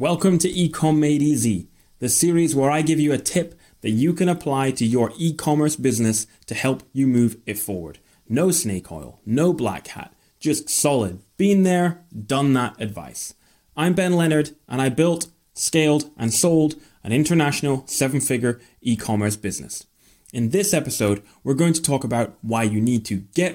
Welcome to Ecom Made Easy, the series where I give you a tip that you can apply to your e commerce business to help you move it forward. No snake oil, no black hat, just solid, been there, done that advice. I'm Ben Leonard, and I built, scaled, and sold an international seven figure e commerce business. In this episode, we're going to talk about why you need to get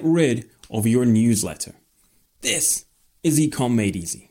rid of your newsletter. This is Ecom Made Easy.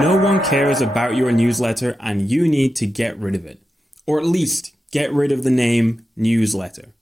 No one cares about your newsletter and you need to get rid of it. Or at least get rid of the name newsletter.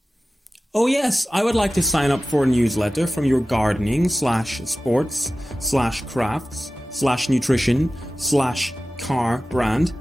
Oh yes, I would like to sign up for a newsletter from your gardening slash sports slash crafts slash nutrition slash car brand.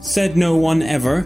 Said no one ever.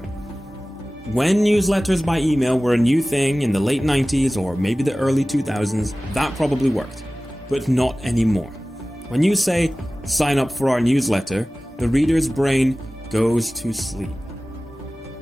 When newsletters by email were a new thing in the late 90s or maybe the early 2000s, that probably worked. But not anymore. When you say, sign up for our newsletter, the reader's brain goes to sleep.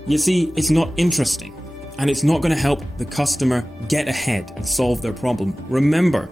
You see, it's not interesting, and it's not going to help the customer get ahead and solve their problem. Remember,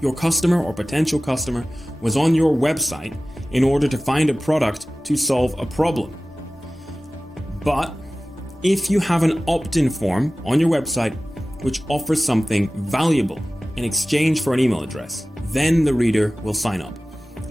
your customer or potential customer was on your website in order to find a product to solve a problem. But if you have an opt in form on your website which offers something valuable in exchange for an email address, then the reader will sign up.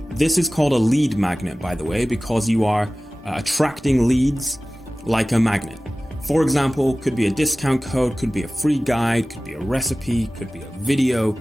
This is called a lead magnet, by the way, because you are uh, attracting leads like a magnet. For example, could be a discount code, could be a free guide, could be a recipe, could be a video.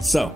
So,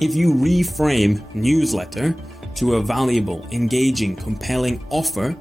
if you reframe newsletter to a valuable, engaging, compelling offer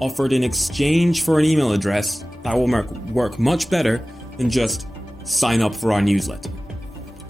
offered in exchange for an email address, that will work much better than just sign up for our newsletter.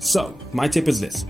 So, my tip is this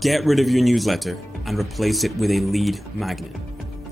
get rid of your newsletter and replace it with a lead magnet.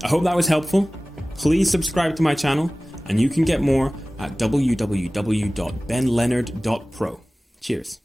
I hope that was helpful. Please subscribe to my channel, and you can get more at www.benleonard.pro. Cheers.